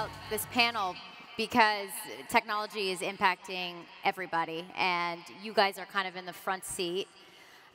about this panel because technology is impacting everybody, and you guys are kind of in the front seat.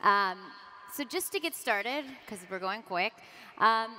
Um, so just to get started, because we're going quick, um,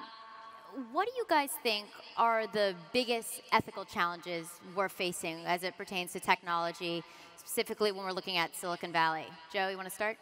what do you guys think are the biggest ethical challenges we're facing as it pertains to technology, specifically when we're looking at Silicon Valley? Joe, you want to start?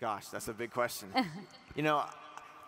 Gosh, that's a big question. you know,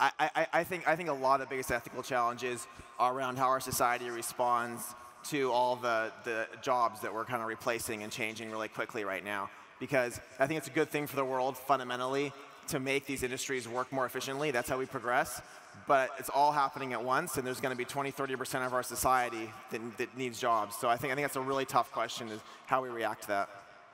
I, I, I, think, I think a lot of the biggest ethical challenges are around how our society responds to all the, the jobs that we're kind of replacing and changing really quickly right now. Because I think it's a good thing for the world fundamentally to make these industries work more efficiently. That's how we progress. But it's all happening at once, and there's going to be 20, 30% of our society that, that needs jobs. So I think, I think that's a really tough question is how we react to that.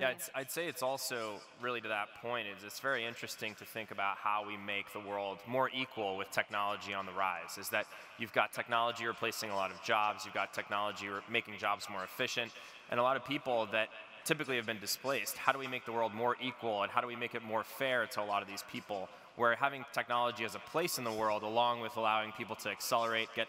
Yeah, I'd, I'd, say it's also really to that point is it's very interesting to think about how we make the world more equal with technology on the rise. Is that you've got technology replacing a lot of jobs, you've got technology making jobs more efficient, and a lot of people that typically have been displaced. How do we make the world more equal and how do we make it more fair to a lot of these people? Where having technology as a place in the world, along with allowing people to accelerate, get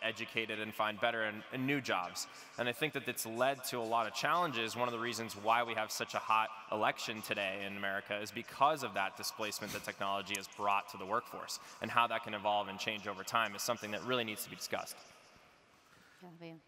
educated, and find better and, and, new jobs. And I think that it's led to a lot of challenges. One of the reasons why we have such a hot election today in America is because of that displacement that technology has brought to the workforce. And how that can evolve and change over time is something that really needs to be discussed.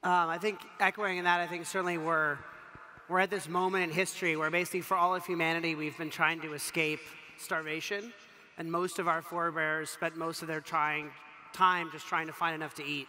Um, I think echoing in that, I think certainly we're, we're at this moment in history where basically for all of humanity, we've been trying to escape starvation and most of our forebears spent most of their trying, time just trying to find enough to eat.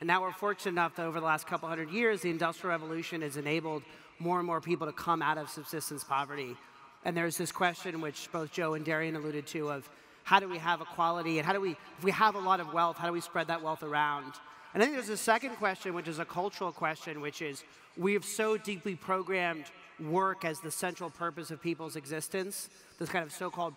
And now we're fortunate enough that over the last couple hundred years, the Industrial Revolution has enabled more and more people to come out of subsistence poverty. And there's this question, which both Joe and Darian alluded to, of how do we have equality, and how do we, if we have a lot of wealth, how do we spread that wealth around? And I think there's a second question, which is a cultural question, which is we have so deeply programmed work as the central purpose of people's existence, this kind of so-called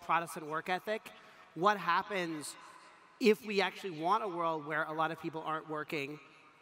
Protestant work ethic. What happens if we actually want a world where a lot of people aren't working?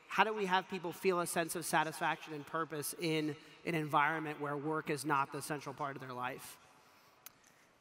How do we have people feel a sense of satisfaction and purpose in an environment where work is not the central part of their life?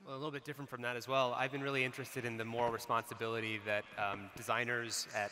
Well, a little bit different from that as well. I've been really interested in the moral responsibility that um, designers at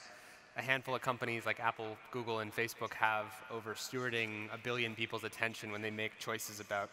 a handful of companies like Apple, Google, and Facebook have over stewarding a billion people's attention when they make choices about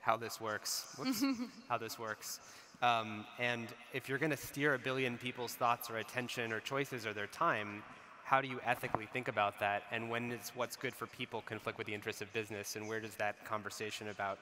how this works. Whoops, how this works. Um, and if you're going to steer a billion people's thoughts or attention or choices or their time, how do you ethically think about that? And when is what's good for people conflict with the interests of business? And where does that conversation about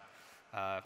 uh,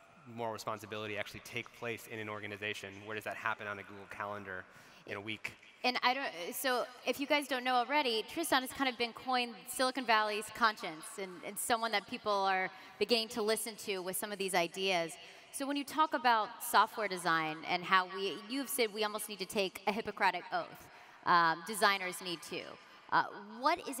moral responsibility actually take place in an organization? Where does that happen on a Google Calendar in a week? And I don't, so if you guys don't know already, Tristan has kind of been coined Silicon Valley's conscience and, and someone that people are beginning to listen to with some of these ideas. So when you talk about software design and how we, you've said we almost need to take a Hippocratic oath. Um, designers need to. Uh, what is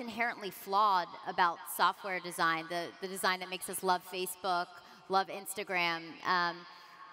inherently flawed about software design, the, the design that makes us love Facebook, love Instagram, um,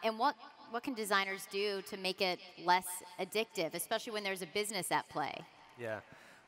and what what can designers do to make it less addictive, especially when there's a business at play? Yeah.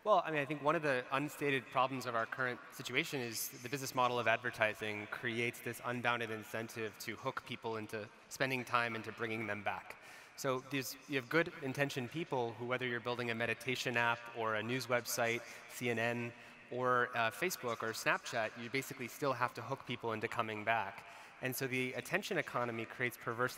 Well, I mean, I think one of the unstated problems of our current situation is the business model of advertising creates this unbounded incentive to hook people into spending time into bringing them back. So these, you have good intentioned people who, whether you're building a meditation app or a news website, CNN, or uh, Facebook or Snapchat, you basically still have to hook people into coming back. And so the attention economy creates perverse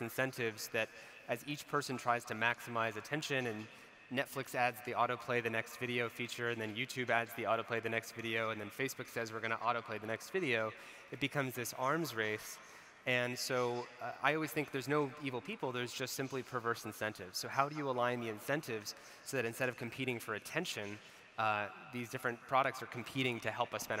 incentives that as each person tries to maximize attention and Netflix adds the autoplay the next video feature, and then YouTube adds the autoplay the next video, and then Facebook says we're going to autoplay the next video, it becomes this arms race. And so uh, I always think there's no evil people, there's just simply perverse incentives. So how do you align the incentives so that instead of competing for attention, uh, these different products are competing to help us spend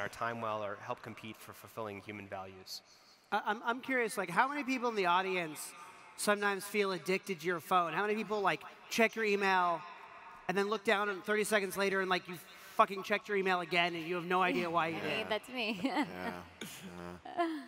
our time well or help compete for fulfilling human values? I'm, I'm curious, like, how many people in the audience sometimes feel addicted to your phone? How many people, like, check your email and then look down and 30 seconds later and, like, you fucking checked your email again and you have no idea why you did? That's me. yeah. yeah.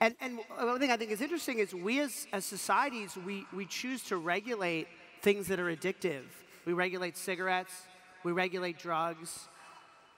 And, and one thing I think is interesting is we as, as societies, we, we choose to regulate things that are addictive. We regulate cigarettes, we regulate drugs,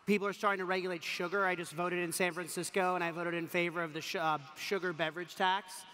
People are starting to regulate sugar. I just voted in San Francisco, and I voted in favor of the sh uh, sugar beverage tax,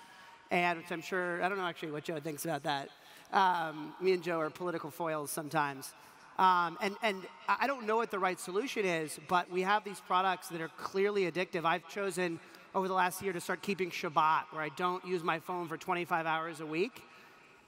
and which I'm sure I don't know actually what Joe thinks about that. Um, me and Joe are political foils sometimes. Um, and, and I don't know what the right solution is, but we have these products that are clearly addictive. I've chosen over the last year to start keeping Shabbat, where I don't use my phone for 25 hours a week.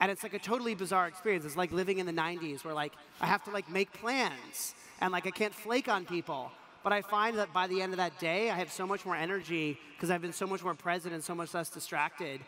And it's like a totally bizarre experience. It's like living in the 90s where like I have to like make plans and like I can't flake on people. But I find that by the end of that day, I have so much more energy because I've been so much more present and so much less distracted.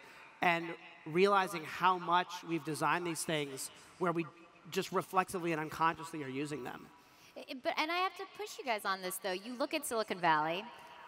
And realizing how much we've designed these things where we just reflexively and unconsciously are using them. But, and I have to push you guys on this though. You look at Silicon Valley,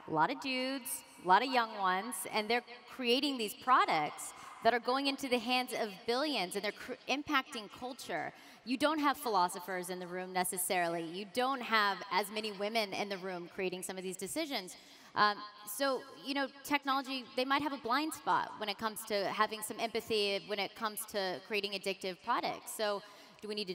a lot of dudes, a lot of young ones, and they're creating these products that are going into the hands of billions and they're impacting culture. You don't have philosophers in the room necessarily. You don't have as many women in the room creating some of these decisions. Um, so, you know, technology, they might have a blind spot when it comes to having some empathy, when it comes to creating addictive products. So, do we need to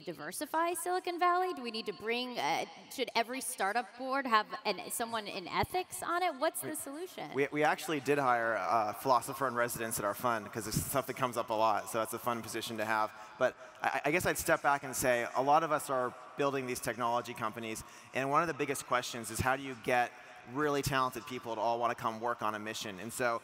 diversify Silicon Valley? Do we need to bring, uh, should every startup board have an, someone in ethics on it? What's we, the solution? We, we actually did hire a philosopher in residence at our fund because it's stuff that comes up a lot, so that's a fun position to have. But I, I guess I'd step back and say a lot of us are building these technology companies, and one of the biggest questions is how do you get really talented people to all want to come work on a mission? And so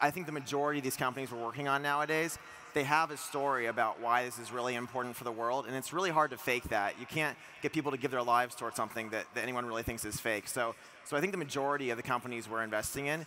I think the majority of these companies we're working on nowadays they have a story about why this is really important for the world, and it's really hard to fake that. You can't get people to give their lives towards something that, that anyone really thinks is fake. So, so I think the majority of the companies we're investing in,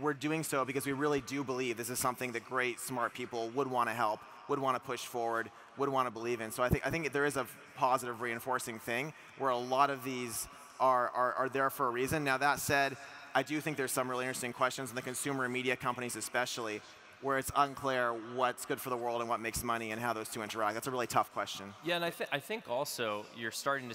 we're doing so because we really do believe this is something that great, smart people would want to help, would want to push forward, would want to believe in. So I think, I think there is a positive reinforcing thing where a lot of these are, are, are there for a reason. Now, that said, I do think there's some really interesting questions in the consumer media companies especially where it's unclear what's good for the world and what makes money and how those two interact? That's a really tough question. Yeah, and I, th- I think also you're starting to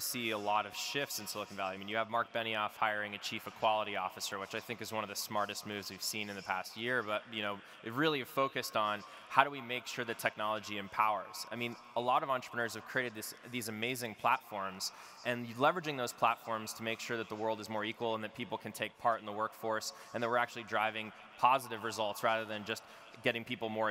see a lot of shifts in Silicon Valley. I mean, you have Mark Benioff hiring a chief equality officer, which I think is one of the smartest moves we've seen in the past year. But you know, it really focused on how do we make sure that technology empowers? I mean, a lot of entrepreneurs have created this, these amazing platforms, and leveraging those platforms to make sure that the world is more equal and that people can take part in the workforce, and that we're actually driving positive results rather than just getting people more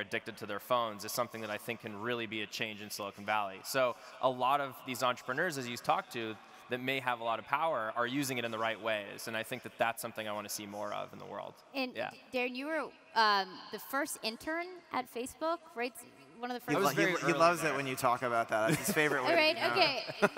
addicted to their phones is something that I think can really be a change in Silicon Valley. So a lot of these entrepreneurs, as you talk to, that may have a lot of power are using it in the right ways. And I think that that's something I want to see more of in the world. And yeah. Darian, you were um, the first intern at Facebook, right? One of the first. He, he, he loves there. it when you talk about that. That's his favorite word. right. Okay. So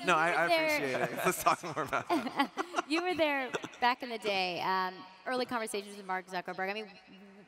no, I, I appreciate it. Let's talk more about that. you were there back in the day. Um, early conversations with Mark Zuckerberg. I mean,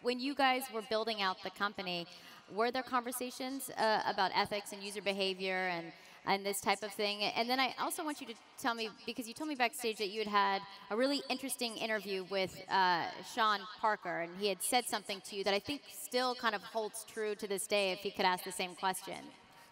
when you guys were building out the company, were there conversations uh, about ethics and user behavior and and this type of thing. And then I also want you to tell me, because you told me backstage that you had had a really interesting interview with uh, Sean Parker, and he had said something to you that I think still kind of holds true to this day if he could ask the same question.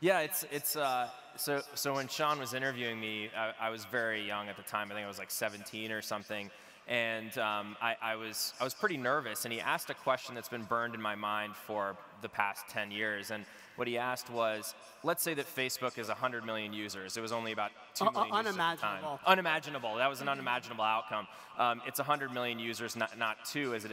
Yeah, it's, it's uh, so, so when Sean was interviewing me, I, I was very young at the time. I think I was like 17 or something and um, I, I, was, I was pretty nervous. And he asked a question that's been burned in my mind for the past 10 years. And what he asked was, let's say that Facebook is 100 million users. It was only about 2 uh, million uh, unimaginable. Unimaginable. That was an unimaginable outcome. Um, it's 100 million users, not, not two as it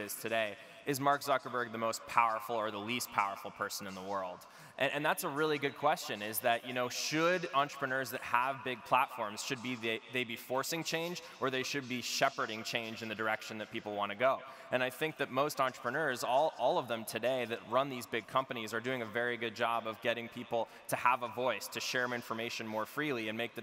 is today. Is Mark Zuckerberg the most powerful or the least powerful person in the world? And, and, that's a really good question is that, you know, should entrepreneurs that have big platforms, should be they, they be forcing change or they should be shepherding change in the direction that people want to go? And I think that most entrepreneurs, all, all of them today that run these big companies are doing a very good job of getting people to have a voice, to share information more freely and make the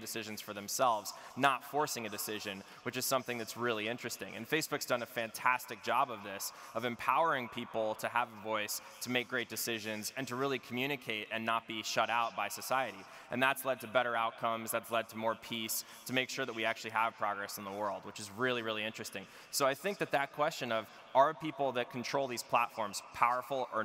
decisions for themselves, not forcing a decision, which is something that's really interesting. And Facebook's done a fantastic job of this, of empowering people to have a voice, to make great decisions, and to really communicate and not be shut out by society. And that's led to better outcomes, that's led to more peace, to make sure that we actually have progress in the world, which is really, really interesting. So I think that that question of are people that control these platforms powerful or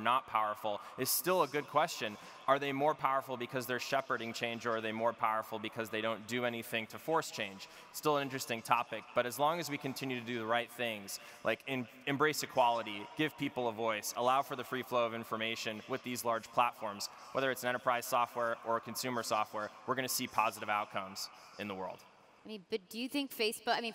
not powerful is still a good question. Are they more powerful because they're shepherding change or are they more powerful because they don't do anything to force change? Still an interesting topic, but as long as we continue to do the right things, like in, embrace equality, give people a voice, allow for the free flow of information with these large platforms, whether it's an enterprise software or consumer software, we're going to see positive outcomes in the world. I mean, but do you think Facebook, I mean,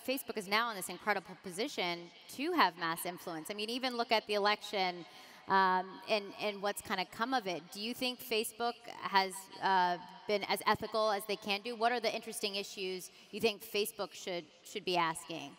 Facebook is now in this incredible position to have mass influence. I mean, even look at the election um, and, and what's kind of come of it. Do you think Facebook has uh, been as ethical as they can do? What are the interesting issues you think Facebook should, should be asking?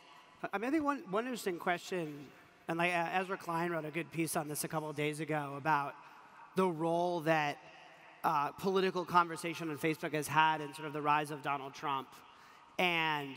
I mean, I think one, one interesting question, and like uh, Ezra Klein wrote a good piece on this a couple of days ago about the role that uh, political conversation on Facebook has had in sort of the rise of Donald Trump. And,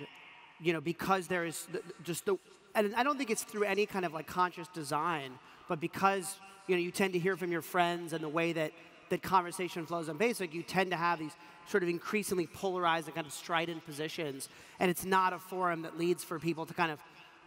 you know, because there is just the, and I don't think it's through any kind of like conscious design, but because, you know, you tend to hear from your friends and the way that, that conversation flows on Facebook, you tend to have these sort of increasingly polarized and kind of strident positions. And it's not a forum that leads for people to kind of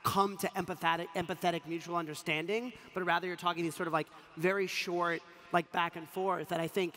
come to empathetic, empathetic mutual understanding, but rather you're talking these sort of like very short, like back and forth. And I think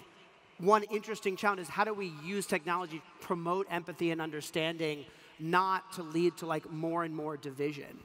one interesting challenge is how do we use technology to promote empathy and understanding, not to lead to like more and more division.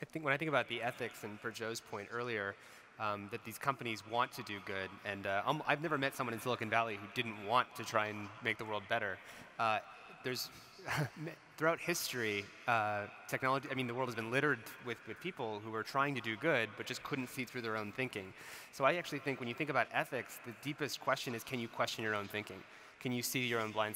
I think when I think about the ethics, and for Joe's point earlier, um, that these companies want to do good, and uh, um, I've never met someone in Silicon Valley who didn't want to try and make the world better. Uh, there's throughout history, uh, technology, I mean, the world has been littered with, with people who were trying to do good, but just couldn't see through their own thinking. So I actually think when you think about ethics, the deepest question is can you question your own thinking? Can you see your own blind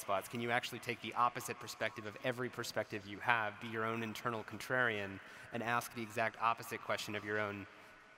spots? Can you actually take the opposite perspective of every perspective you have, be your own internal contrarian, and ask the exact opposite question of your own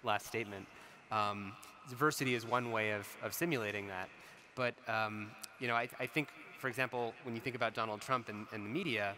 last statement? Um, diversity is one way of, of simulating that. But um, you know, I, I think for example, when you think about Donald Trump and, and the media,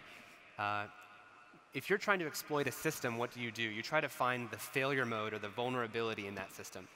uh, if you're trying to exploit a system, what do you do? You try to find the failure mode or the vulnerability in that system.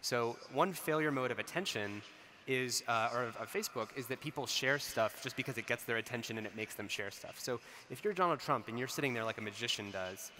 So one failure mode of attention is, uh, or of, of, Facebook, is that people share stuff just because it gets their attention and it makes them share stuff. So if you're Donald Trump and you're sitting there like a magician does,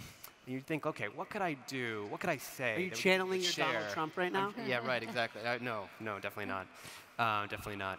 and you think, okay, what could I do? What could I say? Are you channeling your Donald Trump right now? Yeah, right, exactly. Uh, no, no, definitely not. Uh, definitely not.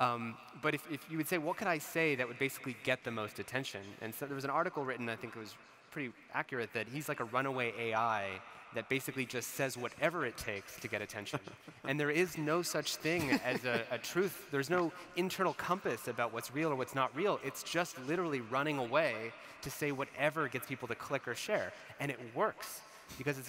Um, but if, if you would say, what could I say that would basically get the most attention? And so there was an article written, I think it was pretty accurate, that he's like a runaway AI that basically just says whatever it takes to get attention. and there is no such thing as a, a, truth. There's no internal compass about what's real or what's not real. It's just literally running away to say whatever gets people to click or share. And it works because it's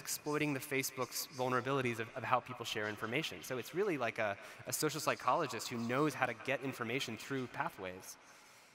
exploiting the Facebook's vulnerabilities of, of how people share information. So it's really like a, a, social psychologist who knows how to get information through pathways.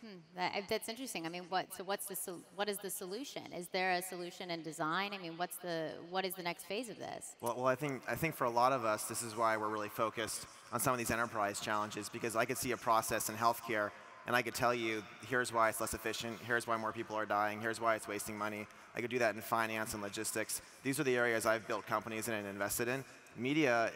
Hmm, that, that's interesting. I mean, what? So, what's the what is the solution? Is there a solution in design? I mean, what's the what is the next phase of this? Well, well, I think I think for a lot of us, this is why we're really focused on some of these enterprise challenges because I could see a process in healthcare and I could tell you, here's why it's less efficient, here's why more people are dying, here's why it's wasting money. I could do that in finance and logistics. These are the areas I've built companies in and invested in. Media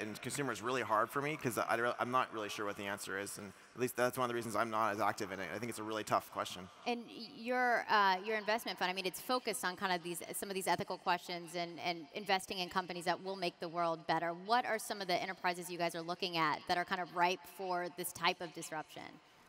and consumer is really hard for me because I'm not really sure what the answer is, and at least that's one of the reasons I'm not as active in it. I think it's a really tough question. And your uh, your investment fund, I mean, it's focused on kind of these some of these ethical questions and, and investing in companies that will make the world better. What are some of the enterprises you guys are looking at that are kind of ripe for this type of disruption?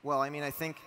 Well, I mean, I think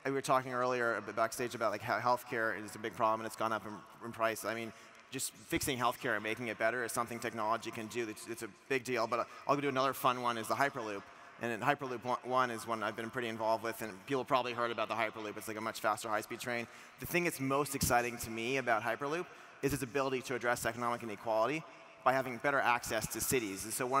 we were talking earlier backstage about like how healthcare is a big problem and it's gone up in, in price. I mean, just fixing healthcare and making it better is something technology can do. It's, it's a big deal. But I'll do another fun one is the Hyperloop. And Hyperloop 1 is one I've been pretty involved with, and people probably heard about the Hyperloop. It's like a much faster high-speed train. The thing that's most exciting to me about Hyperloop is its ability to address economic inequality by having better access to cities. And so one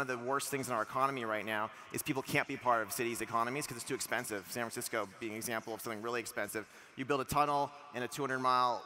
of the worst things in our economy right now is people can't be part of cities' economies because it's too expensive. San Francisco being an example of something really expensive. You build a tunnel in a 200 mile,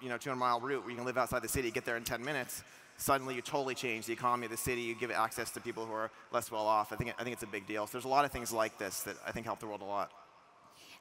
you know, 200 mile route where you can live outside the city, get there in 10 minutes. Suddenly, you totally change the economy of the city. You give it access to people who are less well off. I think, I think it's a big deal. So there's a lot of things like this that I think help the world a lot.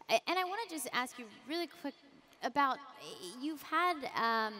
And I want to just ask you really quick about you've had. Um,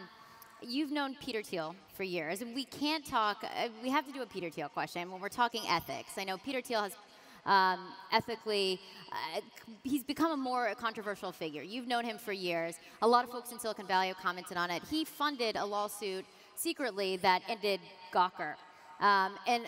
you've known Peter Thiel for years, and we can't talk, uh, we have to do a Peter Thiel question when we're talking ethics. I know Peter Thiel has um, ethically, uh, he's become a more controversial figure. You've known him for years. A lot of folks in Silicon Valley have commented on it. He funded a lawsuit secretly that ended Gawker. Um, and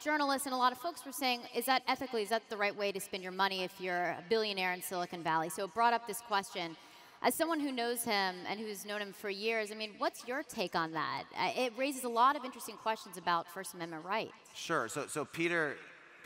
journalists and a lot of folks were saying, is that ethically, is that the right way to spend your money if you're a billionaire in Silicon Valley? So it brought up this question as someone who knows him and who's known him for years, I mean, what's your take on that? Uh, it raises a lot of interesting questions about First Amendment rights. Sure. So, so Peter,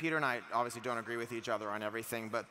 Peter and I obviously don't agree with each other on everything, but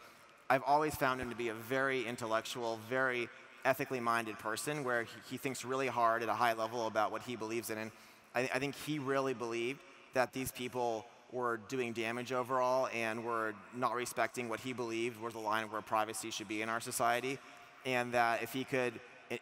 I've always found him to be a very intellectual, very ethically minded person where he, he thinks really hard at a high level about what he believes in. And I, I think he really believed that these people were doing damage overall and were not respecting what he believed was the line where privacy should be in our society, and that if he could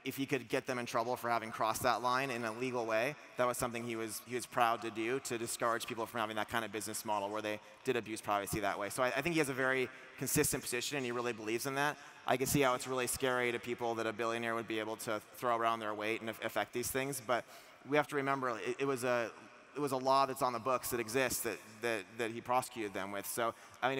if he could get them in trouble for having crossed that line in a legal way, that was something he was, he was proud to do to discourage people from having that kind of business model where they did abuse privacy that way. So I, I think he has a very consistent position and he really believes in that. I can see how it's really scary to people that a billionaire would be able to throw around their weight and affect these things, but we have to remember it, it was a it was a law that's on the books that exists that, that, that he prosecuted them with. So, I mean,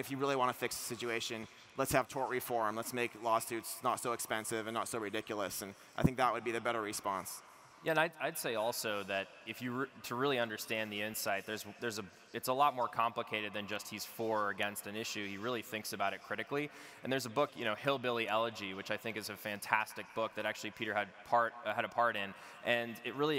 if you really want to fix the situation, let's have tort reform. Let's make lawsuits not so expensive and not so ridiculous. And I think that would be the better response. Yeah, and I'd, I'd say also that if you re to really understand the insight, there's there's a it's a lot more complicated than just he's for or against an issue. He really thinks about it critically. And there's a book, you know, Hillbilly Elegy, which I think is a fantastic book that actually Peter had part uh, had a part in, and it really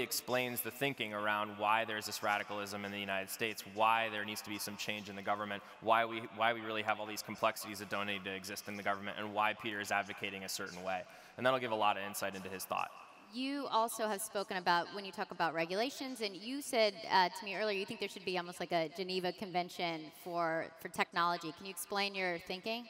explains the thinking around why there's this radicalism in the United States, why there needs to be some change in the government, why we why we really have all these complexities that don't need to exist in the government, and why Peter is advocating a certain way. And that'll give a lot of insight into his thought you also have spoken about when you talk about regulations, and you said uh, to me earlier you think there should be almost like a Geneva Convention for, for technology. Can you explain your thinking?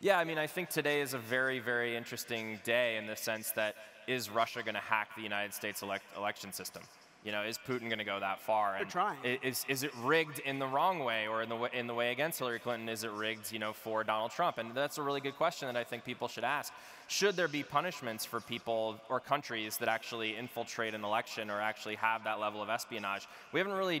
Yeah, I mean, I think today is a very, very interesting day in the sense that is Russia going to hack the United States elect election system? You know, is Putin going to go that far? They're trying. Is, is it rigged in the wrong way or in the way, in the way against Hillary Clinton? Is it rigged, you know, for Donald Trump? And that's a really good question that I think people should ask. Should there be punishments for people or countries that actually infiltrate an election or actually have that level of espionage? We haven't really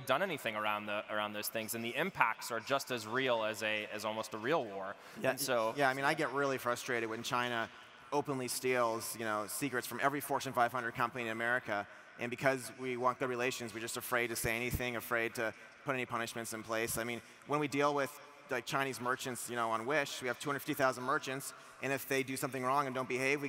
done anything around the around those things, and the impacts are just as real as a as almost a real war. Yeah, and so yeah, I mean, I get really frustrated when China openly steals, you know, secrets from every Fortune 500 company in America and because we want good relations, we're just afraid to say anything, afraid to put any punishments in place. I mean, when we deal with like Chinese merchants, you know, on Wish, we have 250,000 merchants, and if they do something wrong and don't behave, we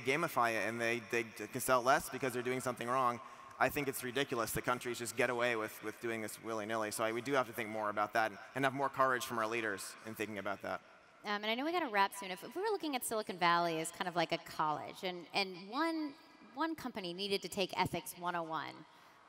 gamify it, and they, they can sell less because they're doing something wrong. I think it's ridiculous that countries just get away with, with doing this willy-nilly. So I, we do have to think more about that and, have more courage from our leaders in thinking about that. Um, and I know we got to wrap soon. If, if we were looking at Silicon Valley as kind of like a college, and, and one one company needed to take Ethics 101.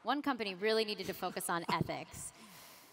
One company really needed to focus on ethics.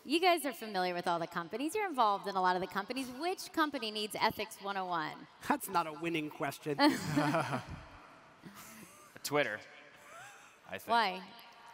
You guys are familiar with all the companies. You're involved in a lot of the companies. Which company needs Ethics 101? That's not a winning question. Twitter, I think. Why?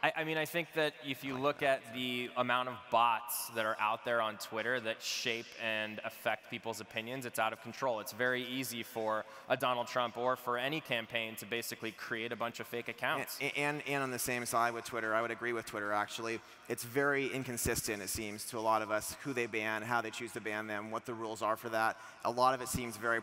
I, I, mean, I think that if you look at the amount of bots that are out there on Twitter that shape and affect people's opinions, it's out of control. It's very easy for a Donald Trump or for any campaign to basically create a bunch of fake accounts. And, and, and on the same side with Twitter, I would agree with Twitter actually. It's very inconsistent, it seems, to a lot of us who they ban, how they choose to ban them, what the rules are for that. A lot of it seems very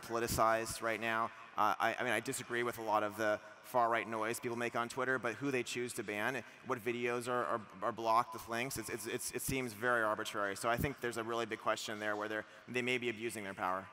politicized right now. Uh, I, I mean, I disagree with a lot of the far right noise people make on Twitter, but who they choose to ban, what videos are, are, are blocked with links, it's, it's, it's, it seems very arbitrary. So I think there's a really big question there where they may be abusing their power.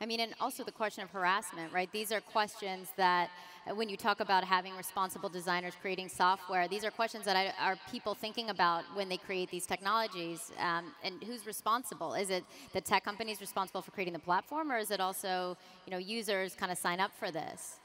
I mean, and also the question of harassment, right? These are questions that, uh, when you talk about having responsible designers creating software, these are questions that I, are people thinking about when they create these technologies. Um, and who's responsible? Is it the tech companies responsible for creating the platform, or is it also, you know, users kind of sign up for this?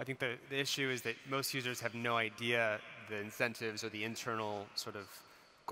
I think the, the issue is that most users have no idea the incentives or the internal sort of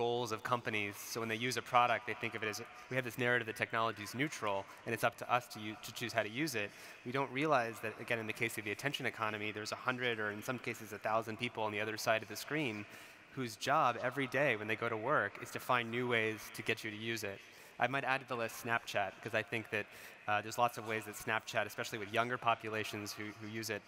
goals of companies. So when they use a product, they think of it as we have this narrative that technology is neutral and it's up to us to, use, to choose how to use it. We don't realize that, again, in the case of the attention economy, there's 100 or in some cases 1,000 people on the other side of the screen whose job every day when they go to work is to find new ways to get you to use it. I might add to the list Snapchat because I think that uh, there's lots of ways that Snapchat, especially with younger populations who, who use it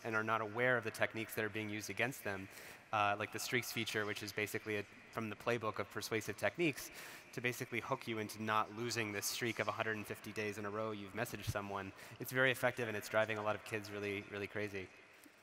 and are not aware of the techniques that are being used against them, uh, like the streaks feature, which is basically a, from the playbook of persuasive techniques, to basically hook you into not losing this streak of 150 days in a row you've messaged someone. It's very effective and it's driving a lot of kids really, really crazy.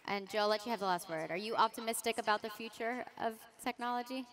And Joe, I'll let you have the last word. Are you optimistic about the future of technology?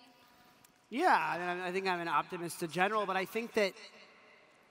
Yeah, I, mean, I think I'm an optimist in general, but I think that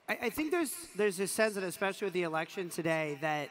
I, I think there's there's a sense that, especially with the election today, that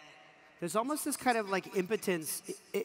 there's almost this kind of like impotence,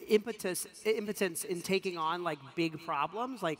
impetus, impotence in taking on like big problems, like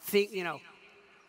think, you know,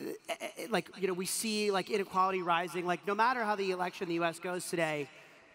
eh, eh, eh, like you know, we see like inequality rising. Like no matter how the election in the U.S. goes today,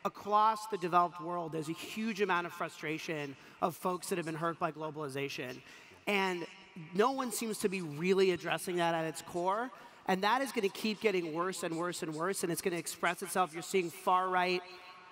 across the developed world, there's a huge amount of frustration of folks that have been hurt by globalization, and no one seems to be really addressing that at its core. And that is going to keep getting worse and worse and worse, and it's going to express itself. You're seeing far right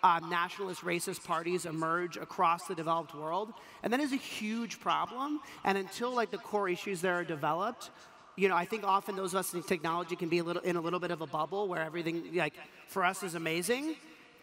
um, nationalist racist parties emerge across the developed world. And that is a huge problem. And until like the core issues there are developed, you know, I think often those of us in technology can be a little in a little bit of a bubble where everything like for us is amazing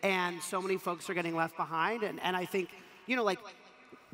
and so many folks are getting left behind. And, and I think, you know, like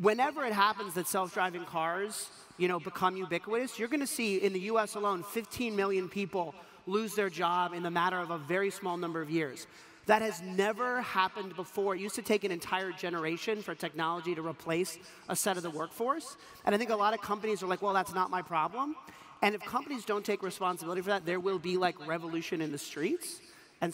whenever it happens that self-driving cars, you know, become ubiquitous, you're going to see in the U.S. alone 15 million people lose their job in the matter of a very small number of years. That has never happened before. It used to take an entire generation for technology to replace a set of the workforce. And I think a lot of companies are like, well, that's not my problem. And if companies don't take responsibility for that, there will be like revolution in the streets. And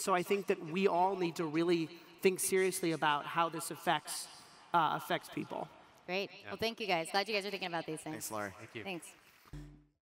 so I think that we all need to really think seriously about how this affects, uh, affects people. Great. Yeah. Well, thank you guys. Glad you guys are thinking about these things. Thanks, Laurie. Thank you. Thanks.